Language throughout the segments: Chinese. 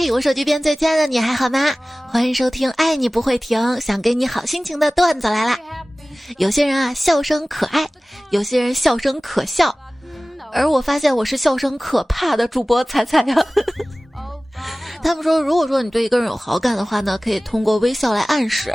嘿，我手机边最亲爱的你还好吗？欢迎收听《爱你不会停》，想给你好心情的段子来啦。有些人啊，笑声可爱；有些人笑声可笑。而我发现我是笑声可怕的主播彩彩呀。他们说，如果说你对一个人有好感的话呢，可以通过微笑来暗示。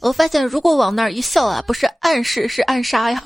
我发现，如果往那儿一笑啊，不是暗示，是暗杀呀，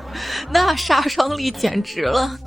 那杀伤力简直了。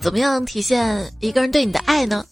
怎么样体现一个人对你的爱呢？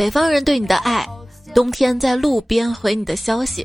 北方人对你的爱，冬天在路边回你的消息；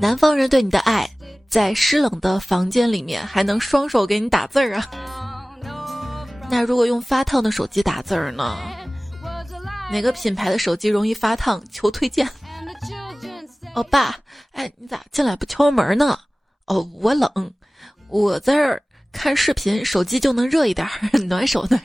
南方人对你的爱，在湿冷的房间里面还能双手给你打字儿啊。那如果用发烫的手机打字儿呢？哪个品牌的手机容易发烫？求推荐。哦，爸，哎，你咋进来不敲门呢？哦，我冷，我在这儿看视频，手机就能热一点，暖手暖。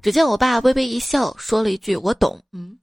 只见我爸微微一笑，说了一句：“我懂。”嗯。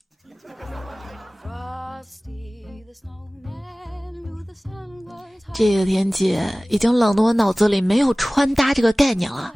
这个天气已经冷得我脑子里没有穿搭这个概念了。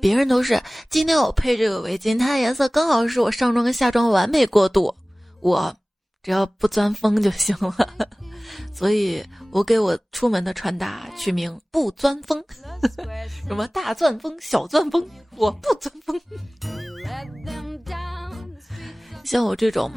别人都是今天我配这个围巾，它的颜色刚好是我上妆跟下妆完美过渡。我只要不钻风就行了，所以我给我出门的穿搭取名“不钻风 ”，什么大钻风、小钻风，我不钻风。像我这种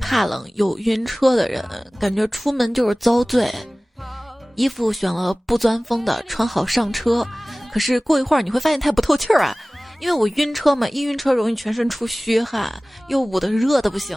怕冷又晕车的人，感觉出门就是遭罪。衣服选了不钻风的，穿好上车。可是过一会儿你会发现它不透气儿啊，因为我晕车嘛，一晕车容易全身出虚汗，又捂得热的不行。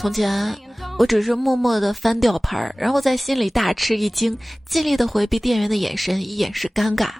从前我只是默默的翻吊牌，然后在心里大吃一惊，尽力的回避店员的眼神，以掩饰尴尬。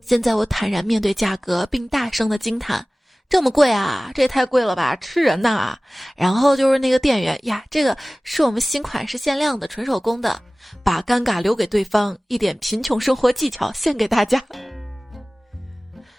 现在我坦然面对价格，并大声的惊叹：“这么贵啊，这也太贵了吧，吃人呐！”然后就是那个店员呀，这个是我们新款式限量的，纯手工的。把尴尬留给对方，一点贫穷生活技巧献给大家。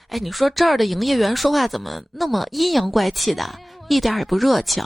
哎，你说这儿的营业员说话怎么那么阴阳怪气的，一点也不热情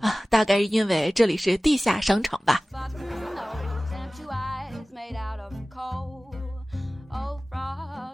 啊？大概是因为这里是地下商场吧。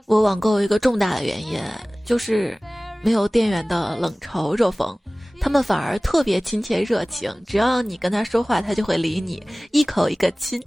我网购一个重大的原因就是没有店员的冷嘲热讽。他们反而特别亲切热情，只要你跟他说话，他就会理你，一口一个亲。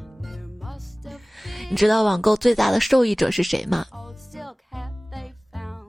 你知道网购最大的受益者是谁吗？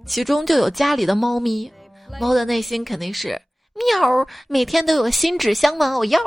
其中就有家里的猫咪，猫的内心肯定是喵，每天都有新纸箱吗？我要。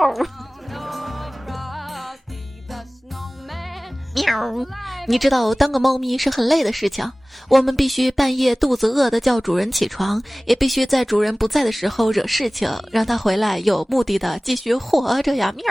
喵。你知道当个猫咪是很累的事情，我们必须半夜肚子饿的叫主人起床，也必须在主人不在的时候惹事情，让他回来有目的的继续活着呀！喵。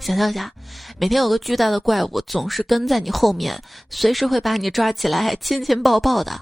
想象一下，每天有个巨大的怪物总是跟在你后面，随时会把你抓起来亲亲抱抱的，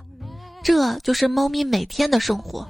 这就是猫咪每天的生活。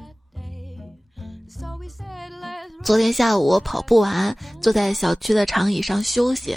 昨天下午我跑步完，坐在小区的长椅上休息。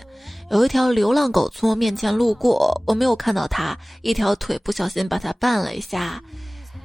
有一条流浪狗从我面前路过，我没有看到它，一条腿不小心把它绊了一下。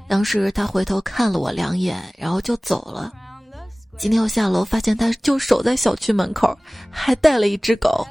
当时它回头看了我两眼，然后就走了。今天我下楼发现它就守在小区门口，还带了一只狗。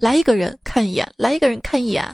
来一个人看一眼，来一个人看一眼，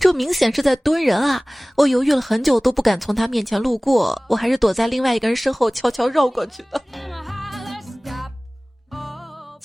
这明显是在蹲人啊！我犹豫了很久都不敢从它面前路过，我还是躲在另外一个人身后悄悄绕过去的。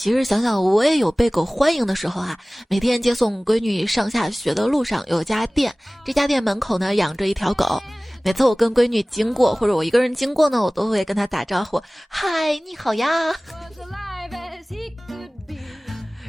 其实想想，我也有被狗欢迎的时候啊！每天接送闺女上下学的路上，有家店，这家店门口呢养着一条狗。每次我跟闺女经过，或者我一个人经过呢，我都会跟她打招呼：“嗨，你好呀！”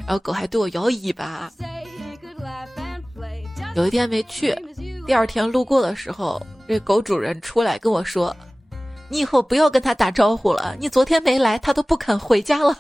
然后狗还对我摇尾巴。有一天没去，第二天路过的时候，这狗主人出来跟我说：“你以后不要跟它打招呼了，你昨天没来，它都不肯回家了。”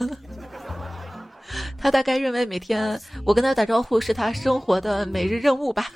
他大概认为每天我跟他打招呼是他生活的每日任务吧。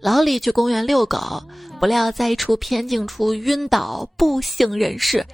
老李去公园遛狗，不料在一处偏静处晕倒，不省人事。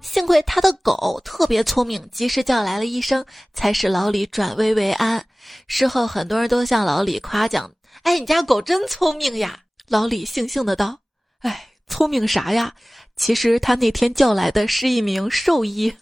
幸亏他的狗特别聪明，及时叫来了医生，才使老李转危为安。事后很多人都向老李夸奖：“哎，你家狗真聪明呀！”老李悻悻的道：“哎，聪明啥呀？”其实他那天叫来的是一名兽医。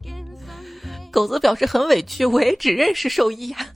狗子表示很委屈，我也只认识兽医呀。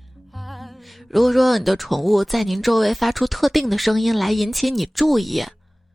如果说你的宠物在您周围发出特定的声音来引起你注意，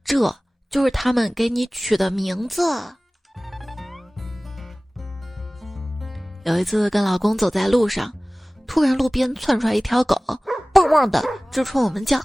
这就是他们给你取的名字。有一次跟老公走在路上，突然路边窜出来一条狗，汪汪的直冲我们叫，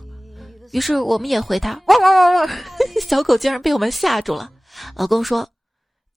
于是我们也回它，汪汪汪汪。小狗竟然被我们吓住了。老公说：“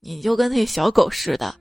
你就跟那小狗似的。”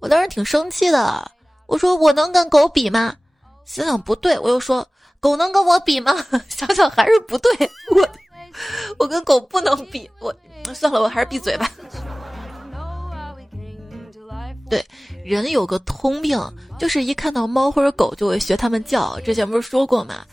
我当时挺生气的，我说：“我能跟狗比吗？”想想不对，我又说：“狗能跟我比吗？” 想想还是不对，我我跟狗不能比。我算了，我还是闭嘴吧。对，人有个通病，就是一看到猫或者狗就会学它们叫。之前不是说过吗？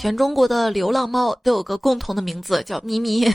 全中国的流浪猫都有个共同的名字，叫咪咪。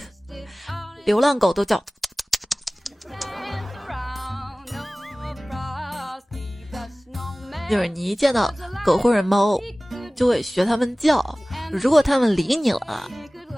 流浪狗都叫。就是你一见到狗或者猫，就会学它们叫。如果它们理你了，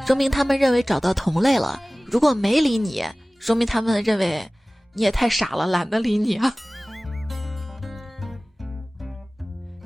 说明它们认为找到同类了；如果没理你，说明它们认为你也太傻了，懒得理你啊。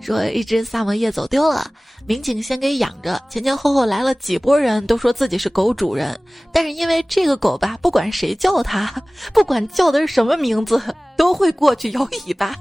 说一只萨摩耶走丢了，民警先给养着，前前后后来了几波人，都说自己是狗主人。但是因为这个狗吧，不管谁叫它，不管叫的是什么名字，都会过去摇尾巴，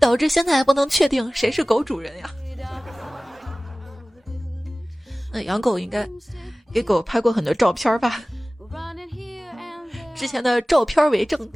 导致现在还不能确定谁是狗主人呀。那养狗应该给狗拍过很多照片吧？之前的照片为证。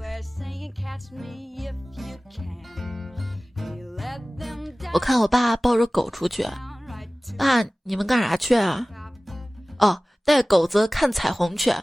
我看我爸抱着狗出去，爸，你们干啥去啊？哦，带狗子看彩虹去。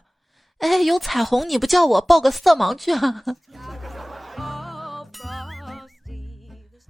哎，有彩虹你不叫我抱个色盲去啊？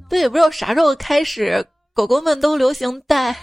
对，也不知道啥时候开始，狗狗们都流行带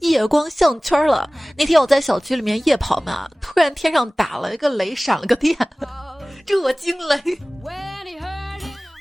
夜光项圈了。那天我在小区里面夜跑嘛，突然天上打了一个雷，闪了个电，这我惊雷。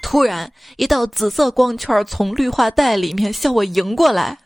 突然，一道紫色光圈从绿化带里面向我迎过来，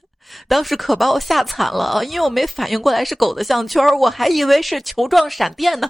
当时可把我吓惨了，因为我没反应过来是狗的项圈，我还以为是球状闪电呢，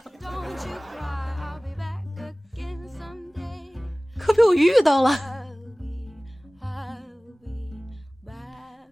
可被我遇到了。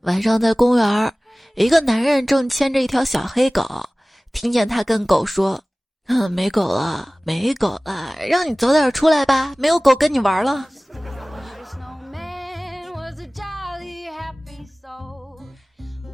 晚上在公园，一个男人正牵着一条小黑狗，听见他跟狗说。没狗了，没狗了，让你早点出来吧，没有狗跟你玩了。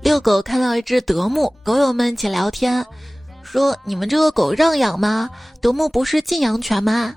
遛狗看到一只德牧，狗友们一起聊天，说：“你们这个狗让养吗？德牧不是禁养犬吗？”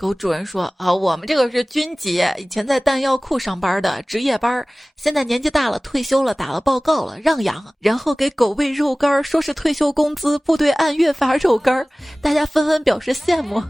狗主人说：“啊，我们这个是军级，以前在弹药库上班的值夜班，现在年纪大了，退休了，打了报告了，让养。然后给狗喂肉干，说是退休工资，部队按月发肉干，大家纷纷表示羡慕。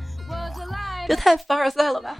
这太凡尔赛了吧！”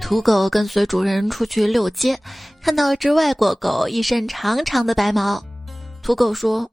土狗跟随主人出去遛街，看到一只外国狗，一身长长的白毛。土狗说。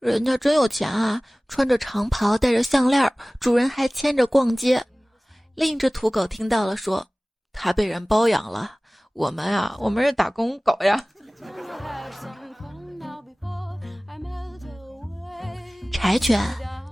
人家真有钱啊，穿着长袍，戴着项链，主人还牵着逛街。另一只土狗听到了，说：“他被人包养了。我们啊，我们是打工狗呀。”柴犬，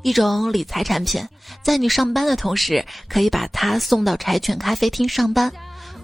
一种理财产品，在你上班的同时，可以把它送到柴犬咖啡厅上班。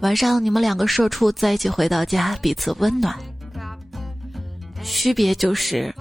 晚上你们两个社畜在一起回到家，彼此温暖。区别就是。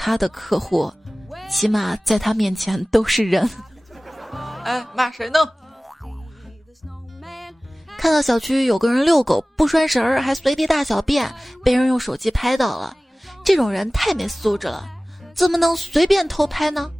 他的客户，起码在他面前都是人。哎，骂谁呢？看到小区有个人遛狗不拴绳儿，还随地大小便，被人用手机拍到了。这种人太没素质了，怎么能随便偷拍呢？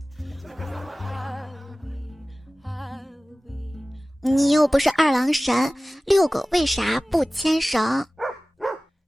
你又不是二郎神，遛狗为啥不牵绳？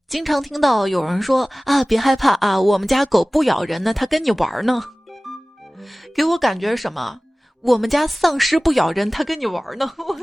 经常听到有人说啊，别害怕啊，我们家狗不咬人呢，它跟你玩呢。给我感觉什么？我们家丧尸不咬人，它跟你玩呢。我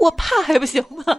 我怕还不行吗？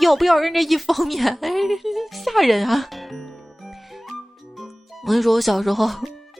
咬不咬人这一方面，哎，吓人啊！我跟你说，我小时候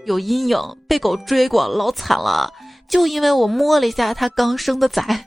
有阴影，被狗追过，老惨了，就因为我摸了一下它刚生的崽。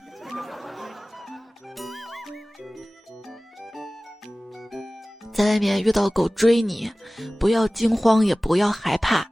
在外面遇到狗追你，不要惊慌，也不要害怕，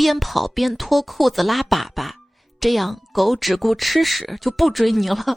边跑边脱裤子拉粑粑，这样狗只顾吃屎就不追你了。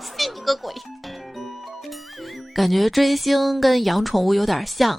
信你个鬼！感觉追星跟养宠物有点像，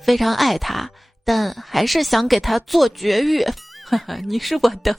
非常爱它，但还是想给它做绝育。哈哈，你是我的，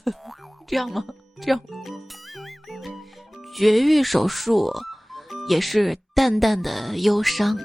这样吗？这样。绝育手术也是淡淡的忧伤。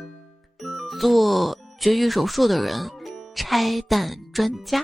做绝育手术的人，拆弹专家。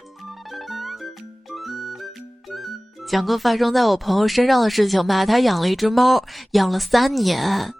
讲个发生在我朋友身上的事情吧。他养了一只猫，养了三年，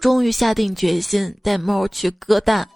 终于下定决心带猫去割蛋。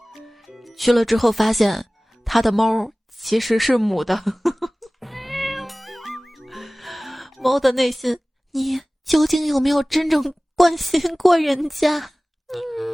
去了之后发现，他的猫其实是母的。猫的内心，你究竟有没有真正关心过人家？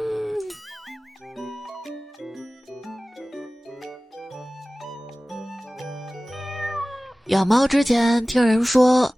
养猫之前听人说，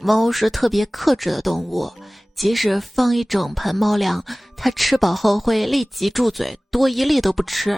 猫是特别克制的动物，即使放一整盆猫粮，它吃饱后会立即住嘴，多一粒都不吃。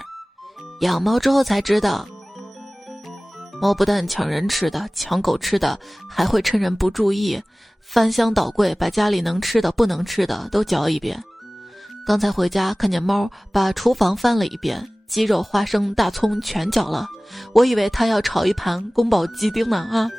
养猫之后才知道，猫不但抢人吃的、抢狗吃的，还会趁人不注意翻箱倒柜，把家里能吃的、不能吃的都嚼一遍。刚才回家看见猫把厨房翻了一遍。鸡肉、花生、大葱全搅了，我以为他要炒一盘宫保鸡丁呢啊！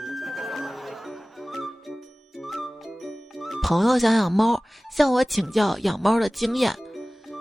朋友想养猫，向我请教养猫的经验。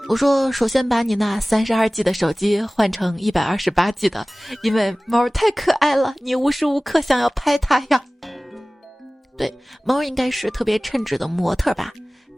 我说：首先把你那三十二 G 的手机换成一百二十八 G 的，因为猫太可爱了，你无时无刻想要拍它呀。对，猫应该是特别称职的模特吧。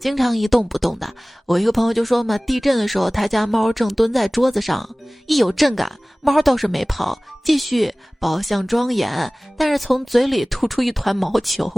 经常一动不动的，我一个朋友就说嘛，地震的时候他家猫正蹲在桌子上，一有震感，猫倒是没跑，继续宝相庄严，但是从嘴里吐出一团毛球。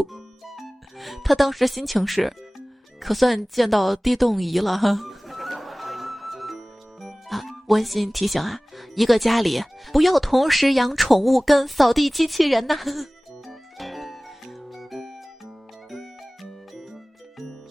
他当时心情是，可算见到地动仪了哈。啊，温馨提醒啊，一个家里不要同时养宠物跟扫地机器人呐。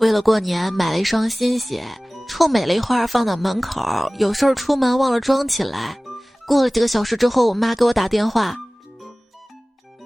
为了过年买了一双新鞋，臭美了一会儿放到门口，有事儿出门忘了装起来。过了几个小时之后，我妈给我打电话：“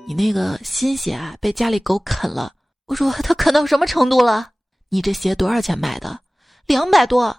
你那个新鞋啊，被家里狗啃了。”我说：“它啃到什么程度了？你这鞋多少钱买的？两百多，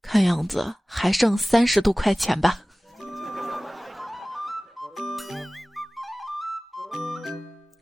看样子还剩三十多块钱吧。”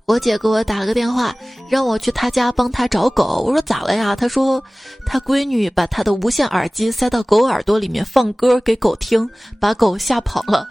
我姐给我打了个电话，让我去她家帮她找狗。我说咋了呀？她说她闺女把她的无线耳机塞到狗耳朵里面放歌给狗听，把狗吓跑了。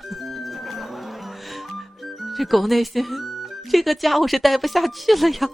这狗内心，这个家我是待不下去了呀。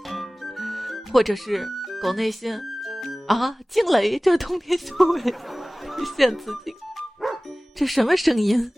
或者是狗内心，啊，惊雷，这冬天修为现自己，这什么声音？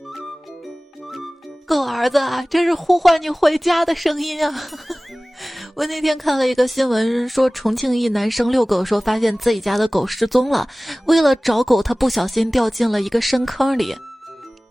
狗儿子，这是呼唤你回家的声音啊！我那天看了一个新闻，说重庆一男生遛狗，说发现自己家的狗失踪了。为了找狗，他不小心掉进了一个深坑里。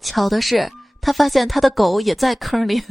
巧的是，他发现他的狗也在坑里。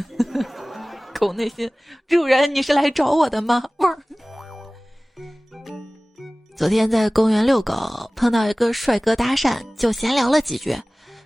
狗内心，主人，你是来找我的吗？味。昨天在公园遛狗，碰到一个帅哥搭讪，就闲聊了几句。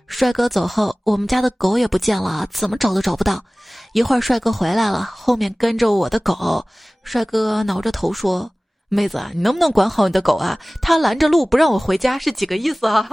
帅哥走后，我们家的狗也不见了，怎么找都找不到。一会儿帅哥回来了，后面跟着我的狗。帅哥挠着头说：“妹子，你能不能管好你的狗啊？它拦着路不让我回家，是几个意思啊？”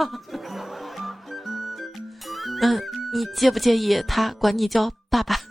嗯，你介不介意他管你叫爸爸？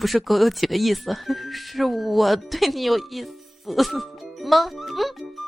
不是狗有几个意思，是我对你有意思吗？嗯。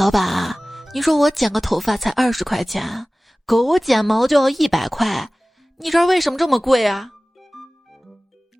老板，你说我剪个头发才二十块钱，狗剪毛就要一百块，你这儿为什么这么贵啊？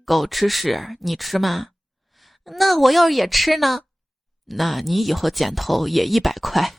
狗吃屎，你吃吗？那我要是也吃呢？那你以后剪头也一百块。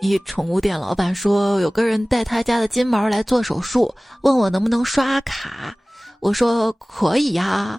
一宠物店老板说，有个人带他家的金毛来做手术，问我能不能刷卡，我说可以呀。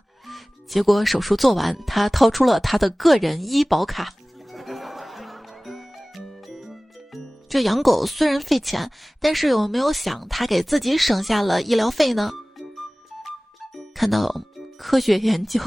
结果手术做完，他掏出了他的个人医保卡。这养狗虽然费钱，但是有没有想他给自己省下了医疗费呢？看到科学研究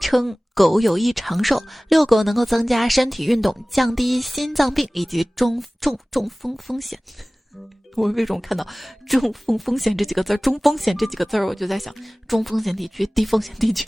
称，狗有益长寿，遛狗能够增加身体运动，降低心脏病以及中中中风风险。我为什么看到中风风险这几个字儿，中风险这几个字儿，我就在想中风险地区、低风险地区。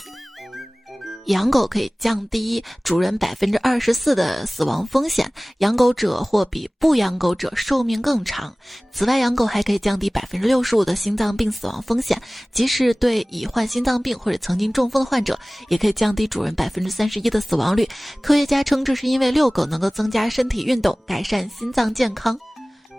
养狗可以降低主人百分之二十四的死亡风险，养狗者或比不养狗者寿命更长。此外，养狗还可以降低百分之六十五的心脏病死亡风险，即使对已患心脏病或者曾经中风的患者，也可以降低主人百分之三十一的死亡率。科学家称，这是因为遛狗能够增加身体运动，改善心脏健康。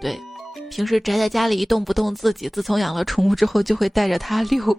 对，平时宅在家里一动不动，自己自从养了宠物之后，就会带着它遛。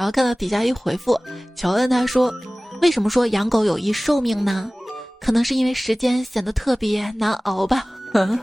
然后看到底下一回复，乔恩他说：“为什么说养狗有益寿命呢？可能是因为时间显得特别难熬吧。”嗯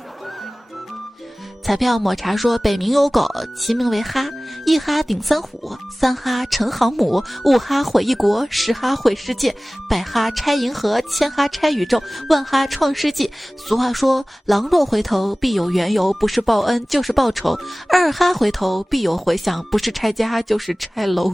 彩票抹茶说：“北冥有狗，其名为哈，一哈顶三虎，三哈沉航母，五哈毁一国，十哈毁世界，百哈拆银河，千哈拆宇宙，万哈创世纪。俗话说，狼若回头，必有缘由，不是报恩就是报仇。二哈回头，必有回响，不是拆家就是拆楼。”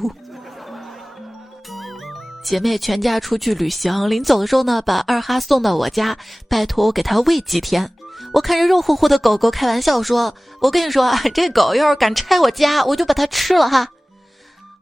姐妹全家出去旅行，临走的时候呢，把二哈送到我家，拜托我给它喂几天。我看着肉乎乎的狗狗，开玩笑说：“我跟你说，这狗要是敢拆我家，我就把它吃了哈。”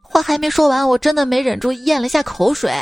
话还没说完，我真的没忍住咽了下口水。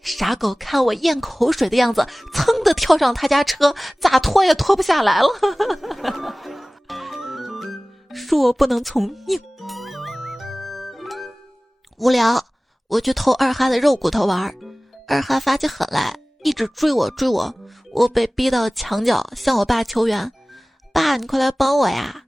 傻狗看我咽口水的样子，噌的跳上他家车，咋拖也拖不下来了。恕我不能从命。无聊，我去偷二哈的肉骨头玩，二哈发起狠来。一直追我追我，我被逼到墙角，向我爸求援：“爸，你快来帮我呀！”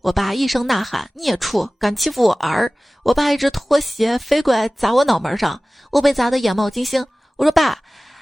我爸一声呐喊：“孽畜，敢欺负我儿！”我爸一只拖鞋飞过来砸我脑门上，我被砸得眼冒金星。我说：“爸，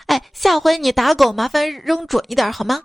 哎，下回你打狗麻烦扔准一点好吗？”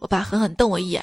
我爸狠狠瞪我一眼，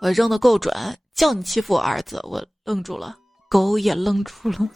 我扔的够准，叫你欺负我儿子，我愣住了，狗也愣住了。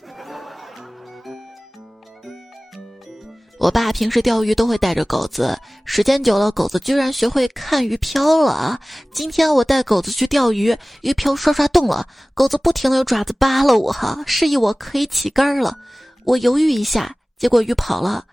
我爸平时钓鱼都会带着狗子，时间久了，狗子居然学会看鱼漂了。今天我带狗子去钓鱼，鱼漂刷刷动了，狗子不停的用爪子扒拉我，哈，示意我可以起竿了。我犹豫一下，结果鱼跑了，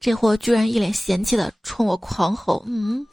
这货居然一脸嫌弃的冲我狂吼：“嗯，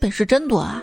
本事真多啊！”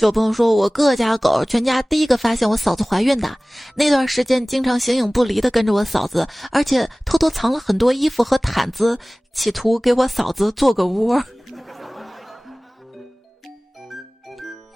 就朋友说，我哥哥家狗全家第一个发现我嫂子怀孕的那段时间，经常形影不离的跟着我嫂子，而且偷偷藏了很多衣服和毯子，企图给我嫂子做个窝。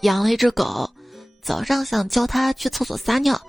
养了一只狗，早上想教它去厕所撒尿，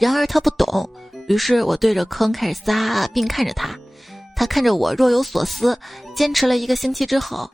然而它不懂，于是我对着坑开始撒，并看着它，它看着我若有所思。坚持了一个星期之后，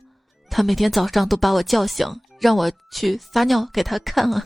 他每天早上都把我叫醒。让我去撒尿给他看啊！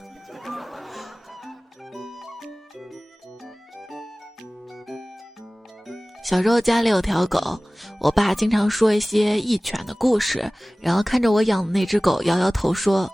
小时候家里有条狗，我爸经常说一些义犬的故事，然后看着我养的那只狗，摇摇头说：“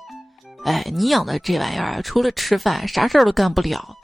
哎，你养的这玩意儿除了吃饭，啥事儿都干不了。”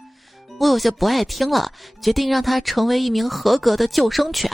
我有些不爱听了，决定让它成为一名合格的救生犬。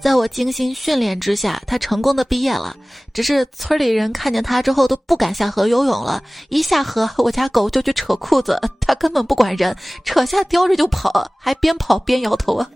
在我精心训练之下，他成功的毕业了。只是村里人看见他之后都不敢下河游泳了，一下河，我家狗就去扯裤子，他根本不管人，扯下叼着就跑，还边跑边摇头啊。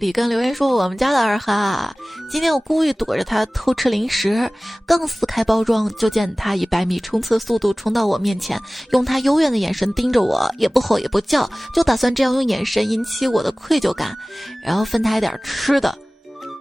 里根留言说：“我们家的二哈，今天我故意躲着它偷吃零食，刚撕开包装，就见它以百米冲刺速度冲到我面前，用它幽怨的眼神盯着我，也不吼也不叫，就打算这样用眼神引起我的愧疚感，然后分它一点吃的。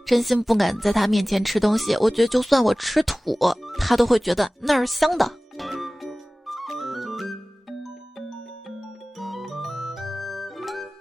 真心不敢在它面前吃东西，我觉得就算我吃土，它都会觉得那儿香的。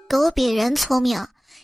狗比人聪明。”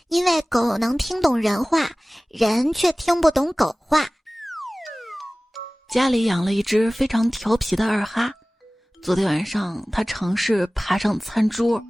因为狗能听懂人话，人却听不懂狗话。家里养了一只非常调皮的二哈，昨天晚上它尝试爬上餐桌，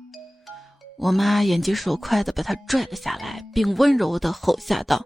我妈眼疾手快的把它拽了下来，并温柔的吼下道：“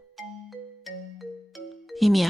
一米，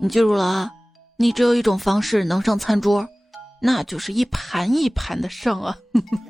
你记住了啊，你只有一种方式能上餐桌，那就是一盘一盘的上啊。”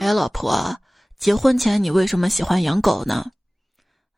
哎，老婆，结婚前你为什么喜欢养狗呢？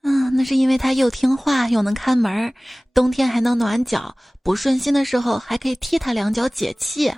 嗯，那是因为它又听话又能看门，冬天还能暖脚，不顺心的时候还可以踢它两脚解气。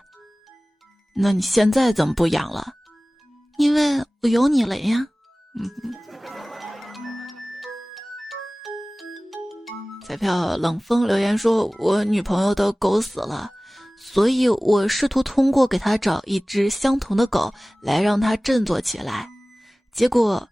那你现在怎么不养了？因为我有你了呀。嗯。彩票冷风留言说：“我女朋友的狗死了，所以我试图通过给他找一只相同的狗来让他振作起来。结果，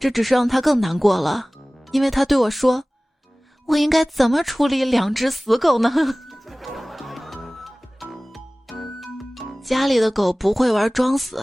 这只是让他更难过了，因为他对我说：‘我应该怎么处理两只死狗呢？’ 家里的狗不会玩装死，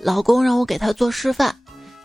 老公让我给他做示范，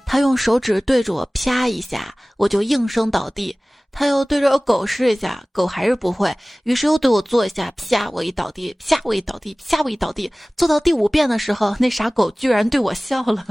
他用手指对着我啪一下，我就应声倒地。”他又对着狗试一下，狗还是不会，于是又对我做一下，啪我一倒地，啪我一倒地，啪我一倒地。做到第五遍的时候，那傻狗居然对我笑了。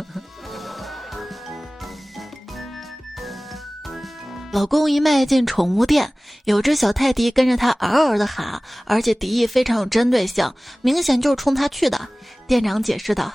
老公一迈进宠物店，有只小泰迪跟着他嗷嗷的喊，而且敌意非常有针对性，明显就是冲他去的。店长解释道：“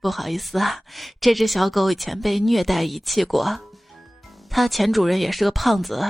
不好意思啊，这只小狗以前被虐待遗弃过，它前主人也是个胖子。”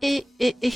诶诶诶！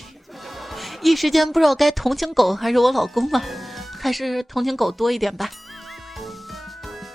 一时间不知道该同情狗还是我老公了，还是同情狗多一点吧。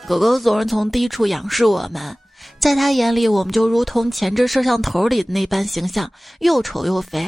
狗狗总是从低处仰视我们，在他眼里，我们就如同前置摄像头里的那般形象，又丑又肥。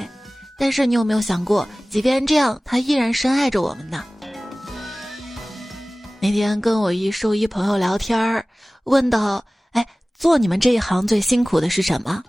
但是你有没有想过，即便这样，他依然深爱着我们呢？那天跟我一兽医朋友聊天儿，问到：“哎，做你们这一行最辛苦的是什么？”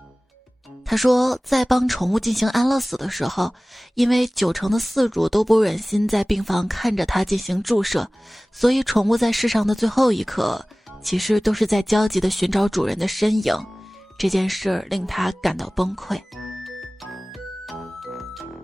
他说，在帮宠物进行安乐死的时候，因为九成的饲主都不忍心在病房看着它进行注射，所以宠物在世上的最后一刻，其实都是在焦急地寻找主人的身影。这件事令他感到崩溃。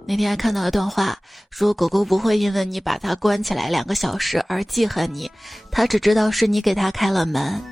那天还看到一段话，说狗狗不会因为你把它关起来两个小时而记恨你，它只知道是你给它开了门，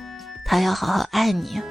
它要好好爱你。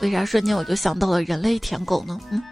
为啥瞬间我就想到了人类舔狗呢？嗯，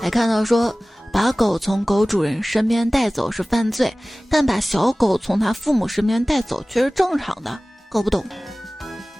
还看到说把狗从狗主人身边带走是犯罪，但把小狗从他父母身边带走却是正常的，搞不懂。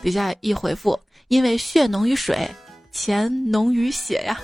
底下一回复，因为血浓于水，钱浓于血呀。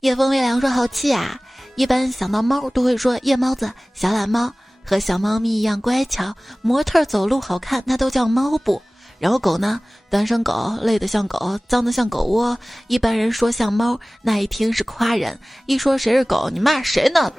夜风微凉说好气啊！一般想到猫都会说夜猫子、小懒猫，和小猫咪一样乖巧，模特走路好看，那都叫猫步？然后狗呢？单身狗累得像狗，脏得像狗窝。一般人说像猫，那一听是夸人；一说谁是狗，你骂谁呢？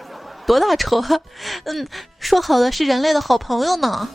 多大仇啊？嗯，说好的是人类的好朋友呢。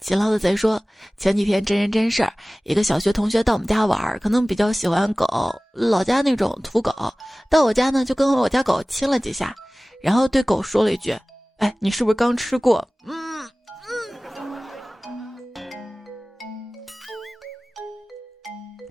勤劳的贼说，前几天真人真事儿，一个小学同学到我们家玩，可能比较喜欢狗，老家那种土狗，到我家呢就跟我家狗亲了几下，然后对狗说了一句：“哎，你是不是刚吃过？”嗯嗯。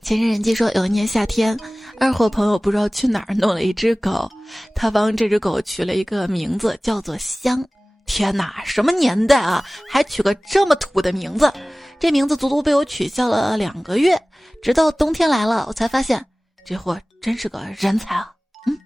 前人人记说，有一年夏天，二货朋友不知道去哪儿弄了一只狗，他帮这只狗取了一个名字，叫做香。天哪，什么年代啊，还取个这么土的名字？这名字足足被我取笑了两个月，直到冬天来了，我才发现这货真是个人才啊！嗯。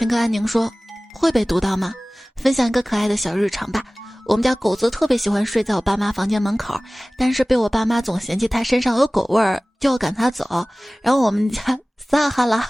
情歌安宁说，会被读到吗？分享一个可爱的小日常吧。我们家狗子特别喜欢睡在我爸妈房间门口，但是被我爸妈总嫌弃它身上有狗味儿，就要赶它走。然后我们家撒哈拉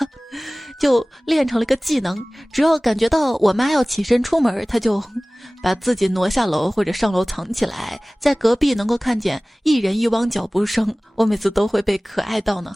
就练成了一个技能，只要感觉到我妈要起身出门，它就把自己挪下楼或者上楼藏起来，在隔壁能够看见一人一汪脚步声。我每次都会被可爱到呢。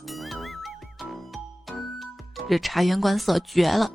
这察言观色绝了。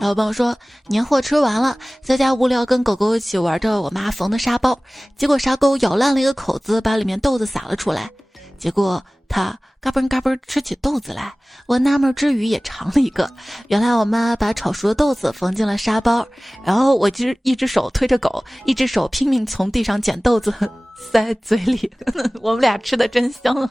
老朋友说年货吃完了，在家无聊，跟狗狗一起玩着我妈缝的沙包，结果沙沟咬烂了一个口子，把里面豆子撒了出来。结果它嘎嘣嘎嘣吃起豆子来，我纳闷之余也尝了一个，原来我妈把炒熟的豆子缝进了沙包，然后我只一只手推着狗，一只手拼命从地上捡豆子 塞嘴里，我们俩吃的真香啊！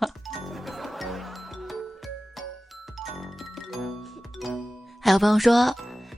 还有朋友说。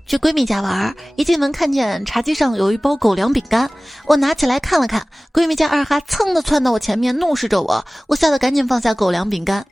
去闺蜜家玩，一进门看见茶几上有一包狗粮饼干，我拿起来看了看，闺蜜家二哈蹭的窜到我前面，怒视着我，我吓得赶紧放下狗粮饼干。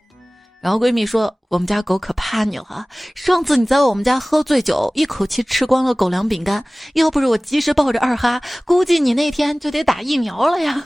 然后闺蜜说：“我们家狗可怕你了，上次你在我们家喝醉酒，一口气吃光了狗粮饼干，要不是我及时抱着二哈，估计你那天就得打疫苗了呀。”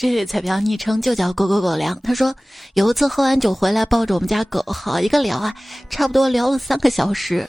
这位彩票昵称就叫狗狗狗粮。他说，有一次喝完酒回来，抱着我们家狗，好一个聊啊，差不多聊了三个小时。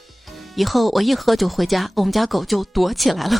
以后我一喝酒回家，我们家狗就躲起来了。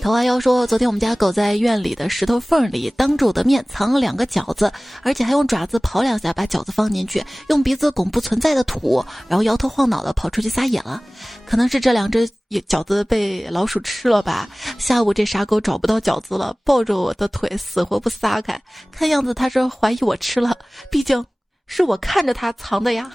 桃花妖说：“昨天我们家狗在院里的石头缝里，当着我的面藏了两个饺子，而且还用爪子刨两下把饺子放进去，用鼻子拱不存在的土，然后摇头晃脑的跑出去撒野了。可能是这两只饺子被老鼠吃了吧。下午这傻狗找不到饺子了，抱着我的腿死活不撒开，看样子它是怀疑我吃了，毕竟是我看着它藏的呀。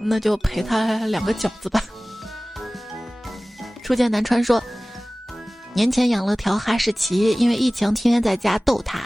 那就赔他两个饺子吧。”初见南川说。年前养了条哈士奇，因为疫情天天在家逗它，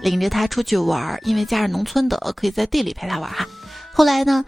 领着它出去玩儿。因为家是农村的，可以在地里陪它玩哈。后来呢，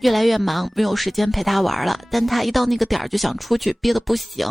越来越忙，没有时间陪它玩了。但它一到那个点儿就想出去，憋得不行，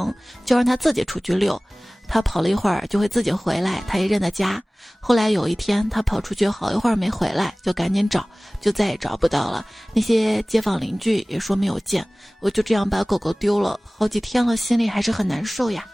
就让它自己出去溜。它跑了一会儿就会自己回来，它也认得家。后来有一天，它跑出去好一会儿没回来，就赶紧找，就再也找不到了。那些街坊邻居也说没有见。我就这样把狗狗丢了好几天了，心里还是很难受呀。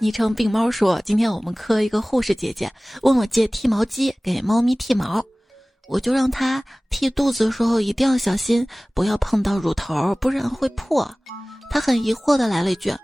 昵称病猫说：“今天我们科一个护士姐姐问我借剃毛机给猫咪剃毛，我就让她剃肚子的时候一定要小心，不要碰到乳头，不然会破。”她很疑惑的来了一句：“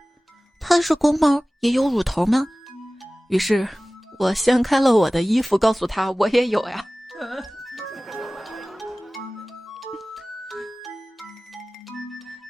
它是公猫也有乳头吗？”于是，我掀开了我的衣服，告诉她我也有呀。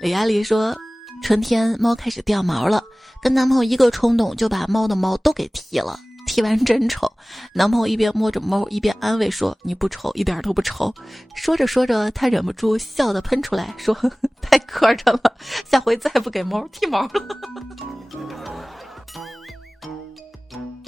李亚丽说：“春天猫开始掉毛了。”跟男朋友一个冲动，就把猫的毛都给剃了。剃完真丑，男朋友一边摸着猫，一边安慰说：“你不丑，一点都不丑。”说着说着，他忍不住笑的喷出来，说：“太磕碜了，下回再不给猫剃毛了。”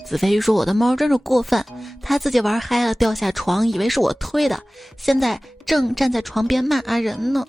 子飞鱼说：“我的猫真是过分，它自己玩嗨了，掉下床，以为是我推的，现在正站在床边骂阿仁呢。”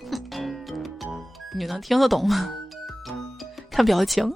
你能听得懂吗？看表情。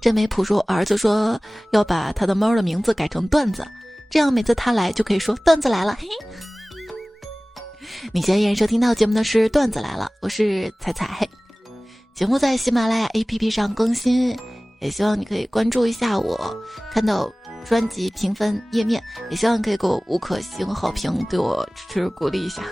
真没谱说，儿子说要把他的猫的名字改成段子，这样每次他来就可以说段子来了。嘿，你现在依然收听到节目的是段子来了，我是彩彩。节目在喜马拉雅 APP 上更新，也希望你可以关注一下我，看到专辑评分页面，也希望你可以给我五颗星好评，对我支持鼓励一下。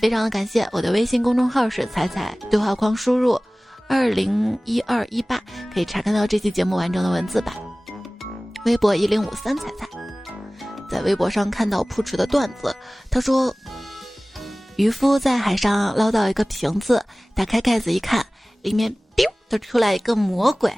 非常的感谢我的微信公众号是彩彩，对话框输入。二零一二一八可以查看到这期节目完整的文字版。微博一零五三彩彩，在微博上看到扑哧的段子，他说：渔夫在海上捞到一个瓶子，打开盖子一看，里面 biu 的出来一个魔鬼。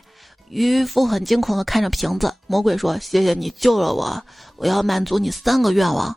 渔夫很惊恐的看着瓶子，魔鬼说：“谢谢你救了我，我要满足你三个愿望。”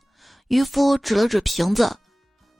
渔夫指了指瓶子，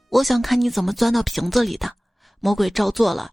我想看你怎么钻到瓶子里的。魔鬼照做了，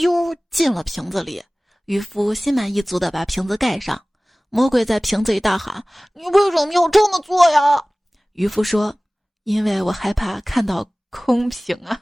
丢进了瓶子里，渔夫心满意足的把瓶子盖上。魔鬼在瓶子里大喊：“你为什么要这么做呀？”渔夫说：“因为我害怕看到空瓶啊，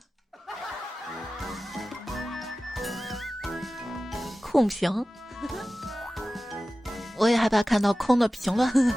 空瓶。我也害怕看到空的评论。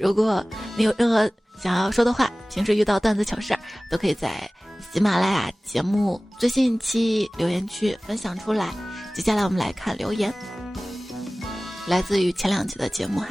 如果你有任何想要说的话，平时遇到段子糗事儿，都可以在。”喜马拉雅节目最新一期留言区分享出来。接下来我们来看留言，来自于前两期的节目哈。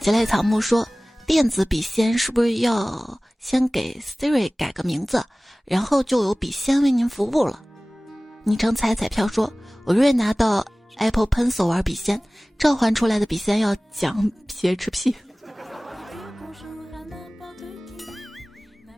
杰类草木说：“电子笔仙是不是要先给 Siri 改个名字，然后就有笔仙为您服务了？”昵称彩彩票说：“我瑞拿到 Apple Pencil 玩笔仙，召唤出来的笔仙要讲撇吃屁。”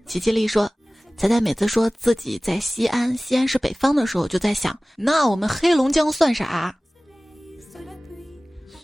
奇奇丽说。彩彩每次说自己在西安，西安是北方的时候，就在想，那我们黑龙江算啥？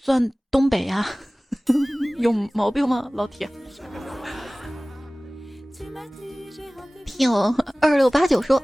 算东北呀？有毛病吗，老铁？听二六八九说，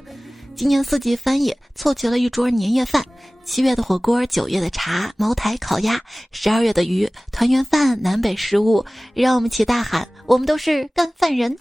今年四季翻译凑齐了一桌年夜饭：七月的火锅，九月的茶，茅台烤鸭，十二月的鱼，团圆饭，南北食物，让我们齐大喊：我们都是干饭人！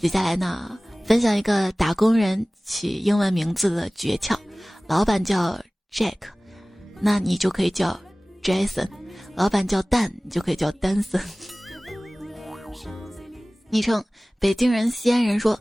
接下来呢，分享一个打工人起英文名字的诀窍：老板叫 Jack，那你就可以叫 Jason；老板叫蛋，你就可以叫丹森。昵称北京人、西安人说，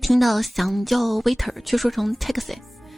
听到想叫 waiter 却说成 taxi，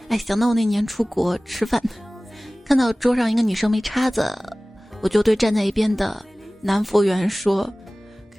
哎，想到我那年出国吃饭，看到桌上一个女生没叉子，我就对站在一边的男服务员说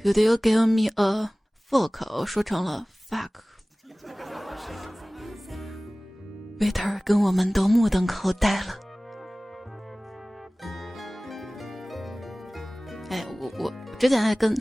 ：“Could you give me a？” fuck，我说成了 fuck。维特儿跟我们都目瞪口呆了。哎，我我之前还跟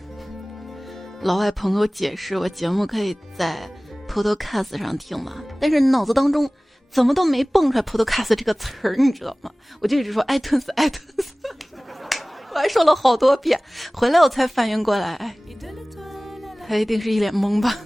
老外朋友解释，我节目可以在 Podcast 上听嘛，但是脑子当中怎么都没蹦出来 Podcast 这个词儿，你知道吗？我就一直说 iTunes，iTunes，我还说了好多遍，回来我才反应过来，哎，他一定是一脸懵吧。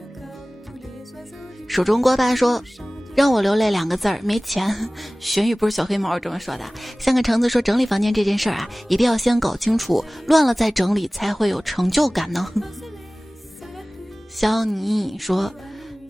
手中锅巴说。让我流泪两个字儿，没钱。玄宇不是小黑猫这么说的。像个橙子说整理房间这件事儿啊，一定要先搞清楚，乱了再整理才会有成就感呢。肖妮说，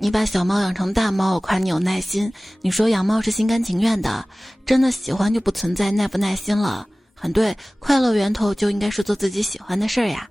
你把小猫养成大猫，我夸你有耐心。你说养猫是心甘情愿的，真的喜欢就不存在耐不耐心了。很对，快乐源头就应该是做自己喜欢的事儿呀。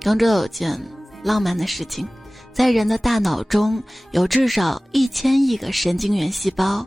刚知道有件浪漫的事情。在人的大脑中有至少一千亿个神经元细胞，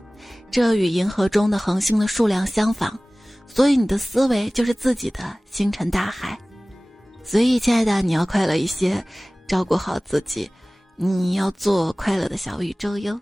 这与银河中的恒星的数量相仿，所以你的思维就是自己的星辰大海。所以，亲爱的，你要快乐一些，照顾好自己，你要做快乐的小宇宙哟。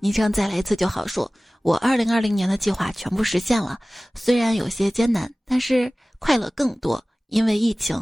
昵称再来一次就好说，我二零二零年的计划全部实现了，虽然有些艰难，但是快乐更多，因为疫情，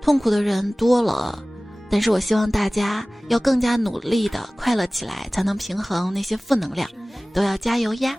痛苦的人多了。但是我希望大家要更加努力的快乐起来，才能平衡那些负能量，都要加油呀！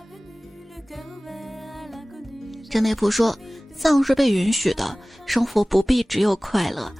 真内普说：“丧是被允许的，生活不必只有快乐。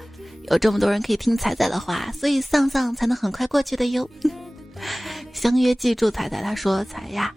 有这么多人可以听彩彩的话，所以丧丧才能很快过去的哟。”相约记住彩彩，他说：“彩呀，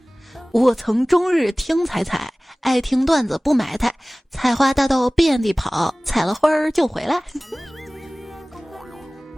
我曾终日听彩彩，爱听段子不埋汰，采花大盗遍地跑，采了花儿就回来。”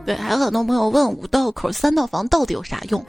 对，还有很多朋友问五道口三套房到底有啥用？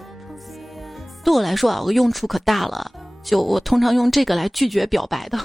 对我来说啊，我用处可大了。就我通常用这个来拒绝表白的。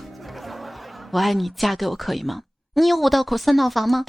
我爱你，嫁给我可以吗？你有五道口三套房吗？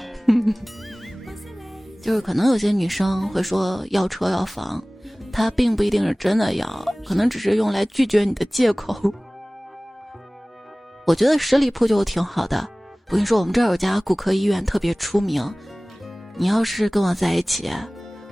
就是可能有些女生会说要车要房，她并不一定是真的要，可能只是用来拒绝你的借口。我觉得十里铺就挺好的。我跟你说，我们这儿有家骨科医院特别出名。你要是跟我在一起，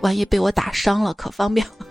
万一被我打伤了，可方便了。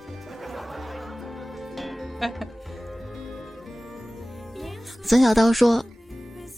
孙小刀说：“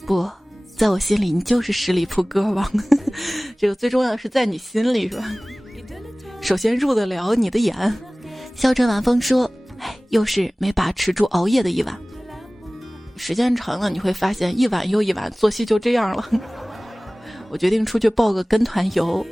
不在我心里，你就是十里铺歌王。这个最重要是在你心里，是吧？首先入得了你的眼。”笑着晚风说：“哎，又是没把持住熬夜的一晚。时间长了，你会发现一晚又一晚，作息就这样了。我决定出去报个跟团游。”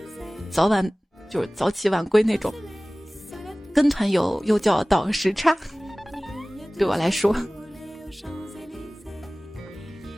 早晚就是早起晚归那种，跟团游又叫倒时差，对我来说，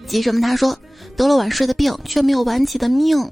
急什么？他说得了晚睡的病，却没有晚起的命。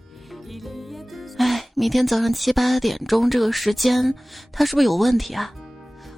哎，每天早上七八点钟这个时间，他是不是有问题啊？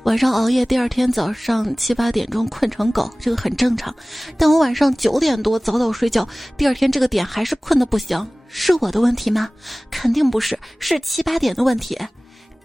晚上熬夜，第二天早上七八点钟困成狗，这个很正常。但我晚上九点多早早睡觉，第二天这个点还是困的不行。是我的问题吗？肯定不是，是七八点的问题。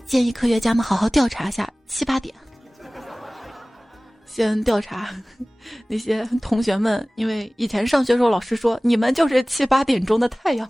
建议科学家们好好调查一下七八点。先调查 那些同学们，因为以前上学时候老师说你们就是七八点钟的太阳。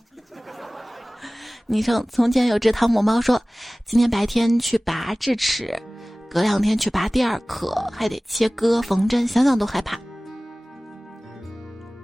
昵称从前有只汤姆猫说，今天白天去拔智齿，隔两天去拔第二颗，还得切割缝针，想想都害怕。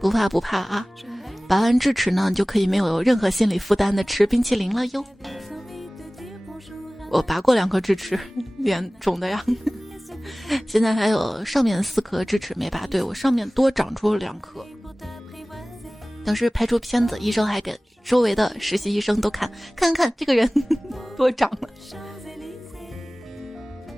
不怕不怕啊！拔完智齿呢，就可以没有任何心理负担的吃冰淇淋了哟。我拔过两颗智齿，脸肿的呀。现在还有上面四颗智齿没拔，对我上面多长出了两颗。当时拍出片子，医生还给周围的实习医生都看，看看这个人 多长了。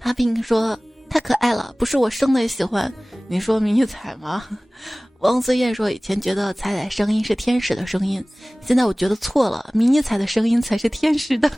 阿斌说。太可爱了，不是我生的也喜欢。你说迷你彩吗？汪思燕说以前觉得彩彩声音是天使的声音，现在我觉得错了，迷你彩的声音才是天使的。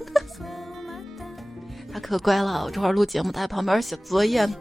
他可乖了，我这会儿录节目，他在旁边写作业呢。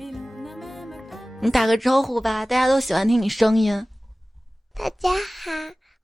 你打个招呼吧，大家都喜欢听你声音。大家好，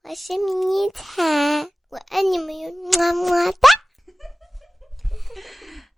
我是迷你彩，我爱你们哟，么么哒。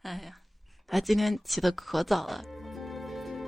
哎呀。他今天起的可早了。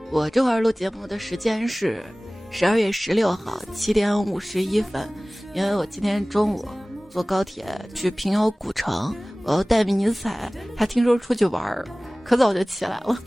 我这会儿录节目的时间是十二月十六号七点五十一分，因为我今天中午坐高铁去平遥古城，我要带迷你彩，他听说出去玩儿，可早就起来了。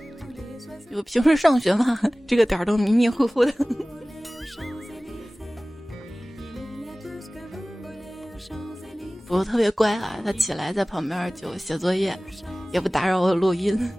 我平时上学嘛，这个点儿都迷迷糊糊的。不过特别乖啊，他起来在旁边就写作业，也不打扰我录音。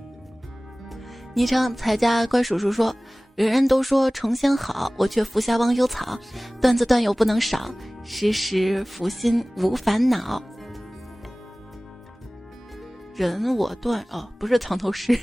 昵称才家乖叔叔说：“人人都说成仙好，我却服下忘忧草。段子段友不能少，时时福心无烦恼。”人我断哦，不是藏头诗。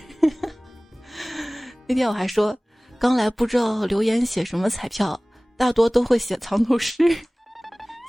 那天我还说，刚来不知道留言写什么彩票，大多都会写藏头诗。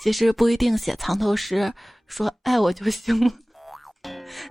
其实不一定写藏头诗，说爱我就行了。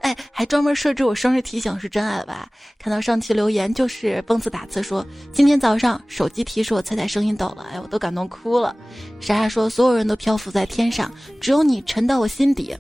哎，还专门设置我生日提醒是真爱吧？看到上期留言就是蹦次打字说，今天早上手机提示我彩彩声音抖了，哎，我都感动哭了。莎莎说，所有人都漂浮在天上，只有你沉到我心底。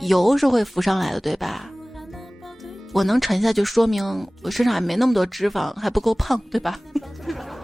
油是会浮上来的，对吧？我能沉下去，说明我身上还没那么多脂肪，还不够胖，对吧？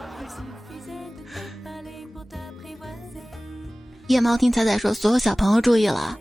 夜猫听彩彩说，所有小朋友注意了。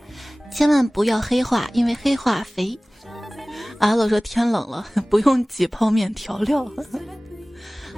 千万不要黑化，因为黑化肥。阿乐说天冷了，不用挤泡面调料。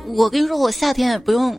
我跟你说，我夏天也不用，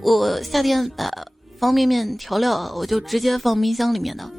我夏天把方便面调料我就直接放冰箱里面的。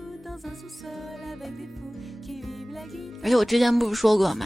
而且我之前不是说过吗？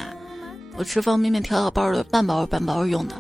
我吃方便面调料包的半包半包用的，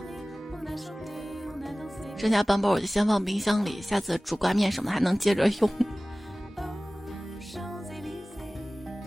剩下半包我就先放冰箱里，下次煮挂面什么还能接着用。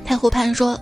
太湖畔说：“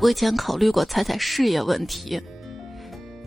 我以前考虑过彩彩事业问题，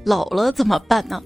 老了怎么办呢？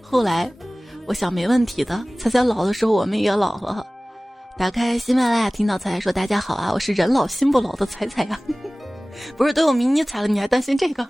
后来我想没问题的，彩彩老的时候我们也老了。打开喜马拉雅，听到彩彩说：‘大家好啊，我是人老心不老的彩彩呀。’不是都有迷你彩了，你还担心这个？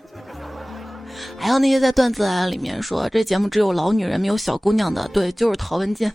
还有那些在段子里面说这节目只有老女人没有小姑娘的，对，就是陶文静。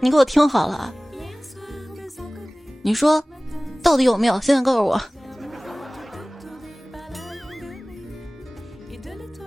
你给我听好了。”你说，到底有没有？现在告诉我。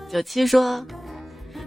九七说，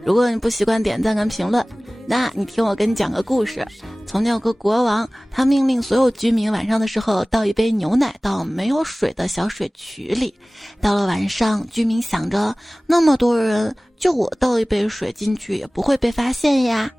如果你不习惯点赞跟评论，那你听我给你讲个故事。从前有个国王，他命令所有居民晚上的时候倒一杯牛奶到没有水的小水渠里。到了晚上，居民想着，那么多人，就我倒一杯水进去也不会被发现呀。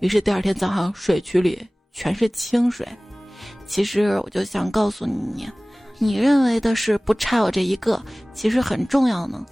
于是第二天早上，水渠里全是清水。其实我就想告诉你，你认为的是不差我这一个，其实很重要呢。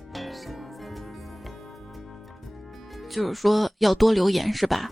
就是说要多留言是吧？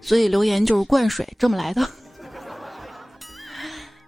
所以留言就是灌水这么来的。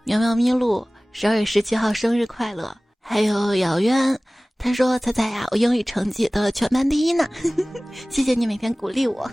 喵喵咪路十二月十七号生日快乐！还有遥远。他说：“彩彩呀，我英语成绩得了全班第一呢，谢谢你每天鼓励我，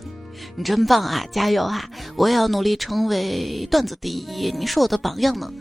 你真棒啊，加油啊！我也要努力成为段子第一，你是我的榜样呢。”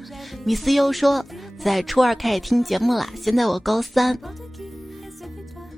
米思优说：“在初二开始听节目啦，现在我高三，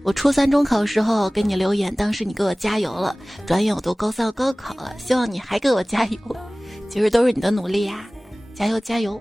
我初三中考时候给你留言，当时你给我加油了，转眼我都高三要高考了，希望你还给我加油，其实都是你的努力呀，加油加油！”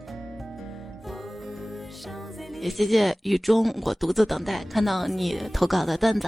也谢谢雨中我独自等待看到你投稿的段子。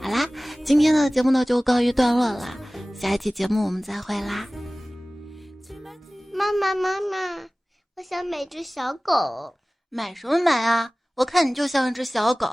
好啦，今天的节目呢就告一段落啦，下一期节目我们再会啦。妈妈妈妈，我想买只小狗。买什么买啊？我看你就像一只小狗。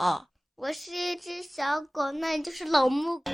我是一只小狗，那你就是老母狗。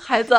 孩子，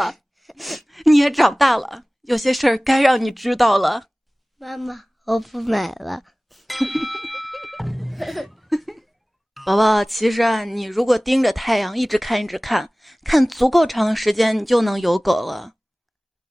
你也长大了，有些事儿该让你知道了。妈妈，我不买了。宝宝，其实啊，你如果盯着太阳一直看，一直看，看足够长的时间，你就能有狗了。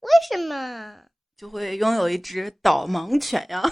为什么？就会拥有一只导盲犬呀。